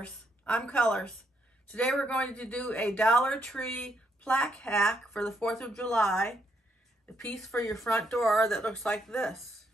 colors. I'm Colors. Today we're going to do a Dollar Tree plaque hack for the 4th of July. A piece for your front door that looks like this.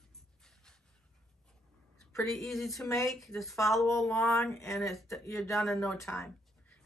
It's pretty easy to make. Just follow along and it's you're done in no time.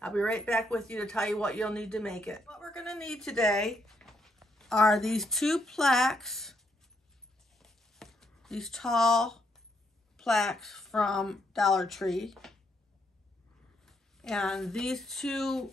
I'll be right back with you to tell you what you'll need to make it. What we're going to need today are these two plaques. These tall plaques from Dollar Tree. And these two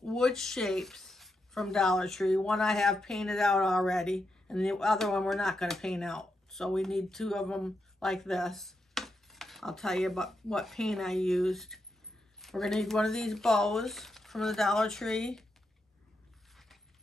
wood shapes from Dollar Tree. One I have painted out already, and the other one we're not going to paint out. So we need two of them like this. I'll tell you about what paint I used. We're going to need one of these bows from the Dollar Tree.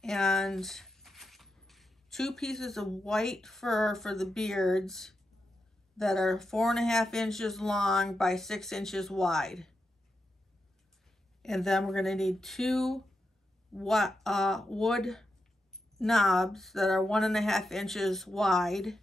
And two pieces of white fur for the beards that are four and a half inches long by six inches wide. And then we're going to need two what, uh, wood knobs that are one and a half inches wide.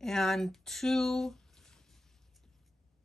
And two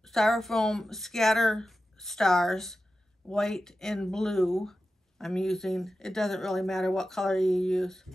styrofoam scatter stars, white and blue. I'm using, it doesn't really matter what color you use.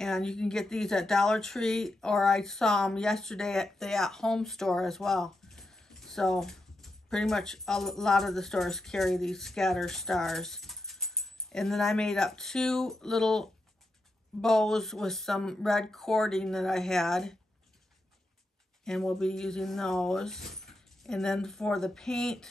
And you can get these at Dollar Tree or I saw them yesterday at the at home store as well. So pretty much a lot of the stores carry these scatter stars. And then I made up two little bows with some red cording that I had. And we'll be using those. And then for the paint,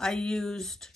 I used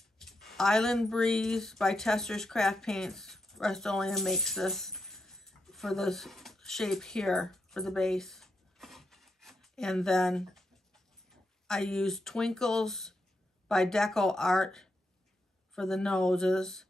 Island Breeze by Testors Craft Paints. Rust-Oleum makes this for this shape here for the base. And then I used Twinkles by Deco Art for the noses.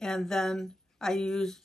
And then I used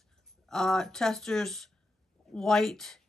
uh, Testors White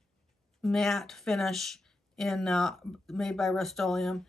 Matte Finish in uh, made by Rust-Oleum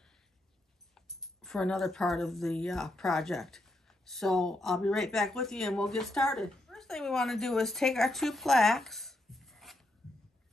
for another part of the uh, project. So I'll be right back with you and we'll get started. First thing we want to do is take our two plaques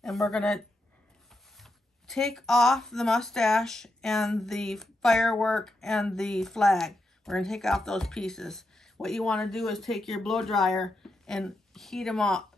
and we're going to take off the mustache and the firework and the flag. We're going to take off those pieces. What you want to do is take your blow dryer and heat them up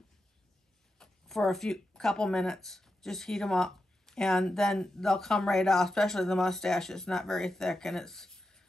for a few couple minutes. Just heat them up and then they'll come right off, especially the mustache. It's not very thick and it's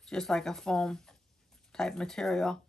just like a foam type material.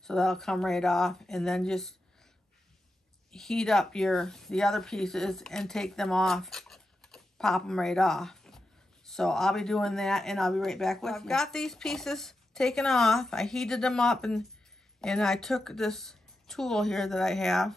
So that'll come right off and then just heat up your the other pieces and take them off, pop them right off. So I'll be doing that and I'll be right back with I've you. I've got these pieces taken off. I heated them up and and I took this tool here that I have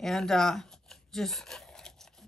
and uh, just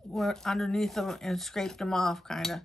went underneath them and scraped them off kind of.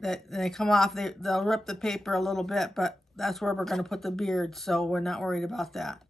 That they come off, they, they'll rip the paper a little bit, but that's where we're going to put the beard, so we're not worried about that.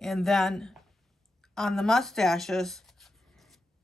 And then on the mustaches,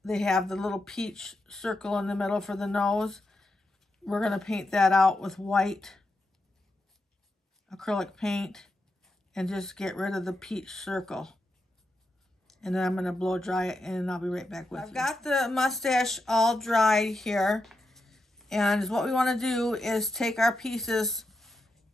they have the little peach circle in the middle for the nose. We're going to paint that out with white acrylic paint and just get rid of the peach circle. And then I'm going to blow dry it and I'll be right back with I've you. I've got the mustache all dried here. And what we want to do is take our pieces,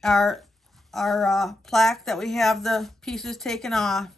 our, our uh, plaque that we have the pieces taken off,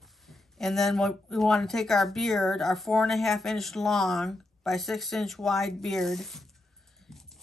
and then we want to take our beard, our four and a half inch long by six inch wide beard,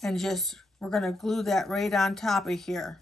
and just, we're going to glue that right on top of here.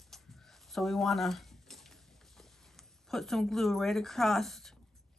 So we want to put some glue right across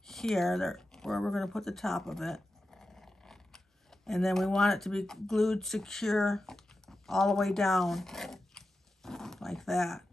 here, where we're going to put the top of it. And then we want it to be glued secure all the way down, like that.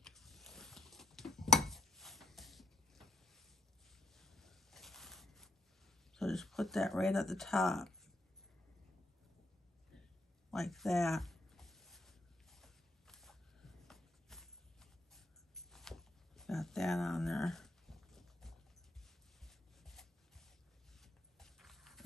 So just put that right at the top, like that. Got that on there.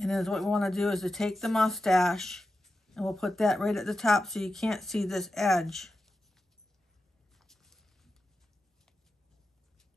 And then what we want to do is to take the mustache and we'll put that right at the top so you can't see this edge.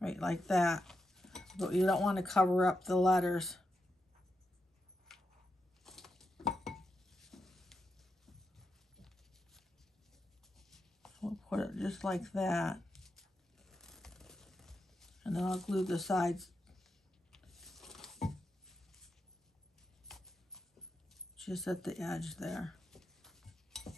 Right like that. But you don't want to cover up the letters. Put it just like that. And then I'll glue the sides just at the edge there.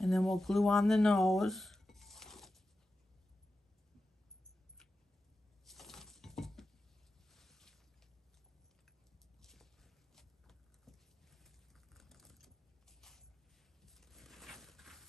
And then we'll glue on the nose.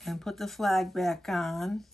And put the flag back on.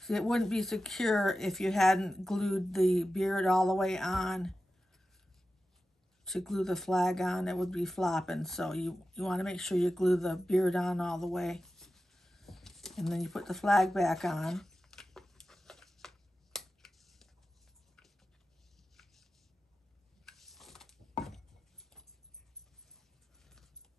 See, it wouldn't be secure if you hadn't glued the beard all the way on to glue the flag on, it would be flopping. So you, you want to make sure you glue the beard on all the way. And then you put the flag back on.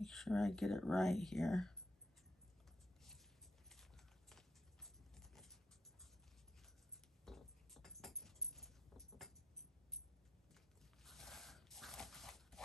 Make sure I get it right here.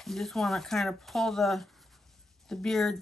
You just want to kind of pull the, the beard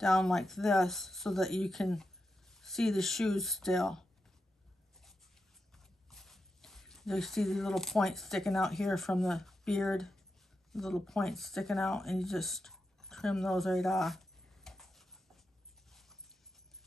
down like this so that you can see the shoes still. You see the little points sticking out here from the beard, little points sticking out, and you just trim those right off.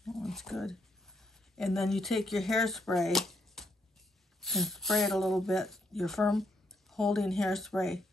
That one's good. And then you take your hairspray and spray it a little bit, your firm holding hairspray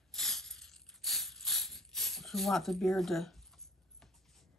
we want the beard to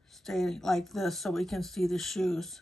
stay like this so we can see the shoes.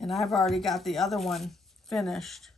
And I've already got the other one finished.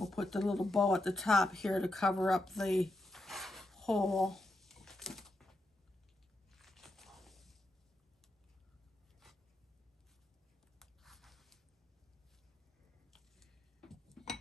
We'll put the little bow at the top here to cover up the hole.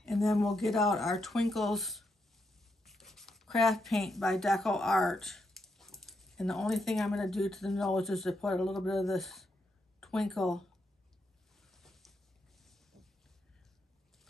And then we'll get out our Twinkles Craft Paint by Deco Art. And the only thing I'm going to do to the nose is to put a little bit of this twinkle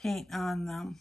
paint on them.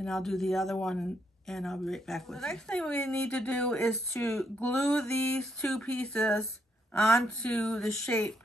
And I'll do the other one and I'll be right back with you. The next thing we need to do is to glue these two pieces onto the shape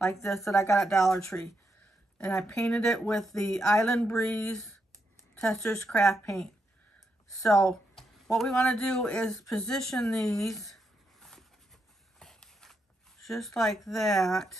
like this that I got at Dollar Tree and I painted it with the Island Breeze Testors Craft Paint. So what we want to do is position these just like that.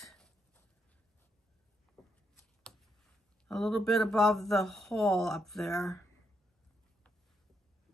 A little bit above the hole up there.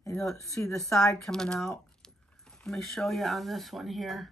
And you'll see the side coming out. Let me show you on this one here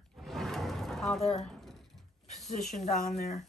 how they're positioned on there.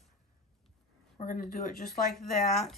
We're going to do it just like that.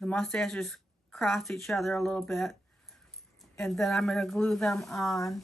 The mustaches cross each other a little bit. And then I'm going to glue them on.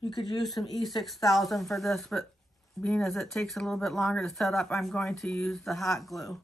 You could use some E6000 for this, but being as it takes a little bit longer to set up, I'm going to use the hot glue.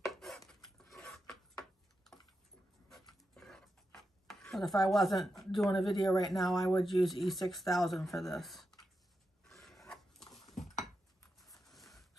But if I wasn't doing a video right now, I would use E6000 for this.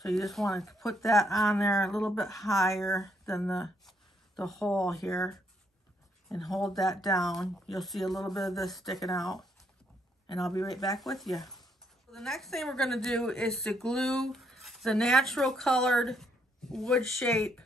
So you just want to put that on there a little bit higher than the, the hole here and hold that down. You'll see a little bit of this sticking out and I'll be right back with you. The next thing we're going to do is to glue the natural colored wood shape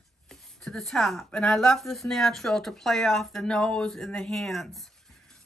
to the top. And I left this natural to play off the nose and the hands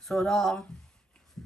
so it all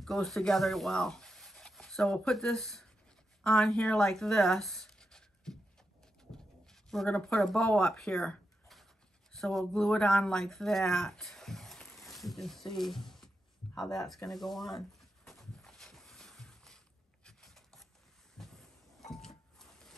goes together well. So we'll put this on here like this we're going to put a bow up here. So we'll glue it on like that. You can see how that's going to go on.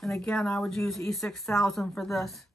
And again, I would use E6000 for this.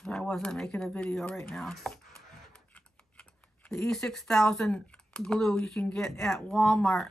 If I wasn't making a video right now. The E6000 glue you can get at Walmart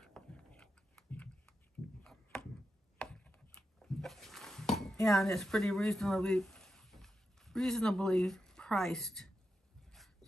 and it's pretty reasonably reasonably priced.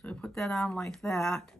So I put that on like that,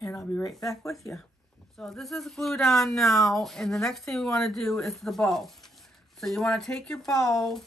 and I'll be right back with you. So this is glued on now, and the next thing we want to do is the bow. So you want to take your bow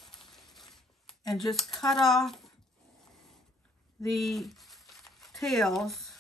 and just cut off the tails.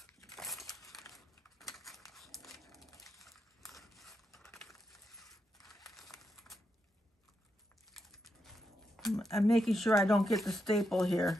I'm making sure I don't get the staple here.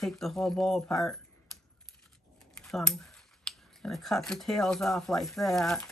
Take the whole bow apart. So I'm going to cut the tails off like that.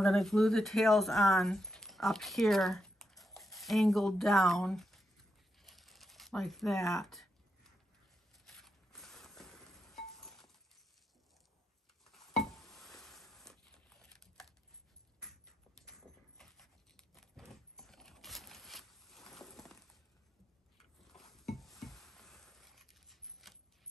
We're going to glue the tails on up here, angled down like that.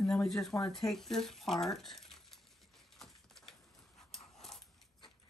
And then we just want to take this part.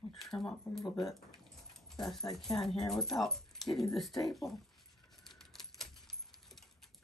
I'll trim up a little bit best I can here without hitting the staple.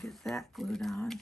get that glued on.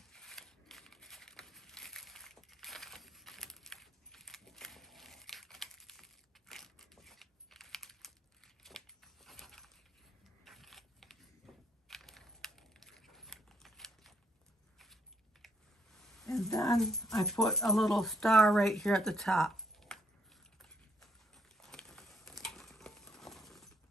Then I put a little star right here at the top.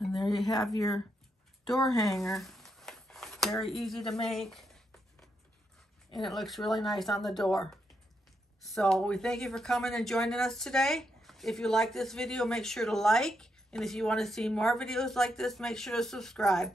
And there you have your door hanger. Very easy to make. And it looks really nice on the door. So we thank you for coming and joining us today. If you like this video, make sure to like and if you want to see more videos like this, make sure to subscribe.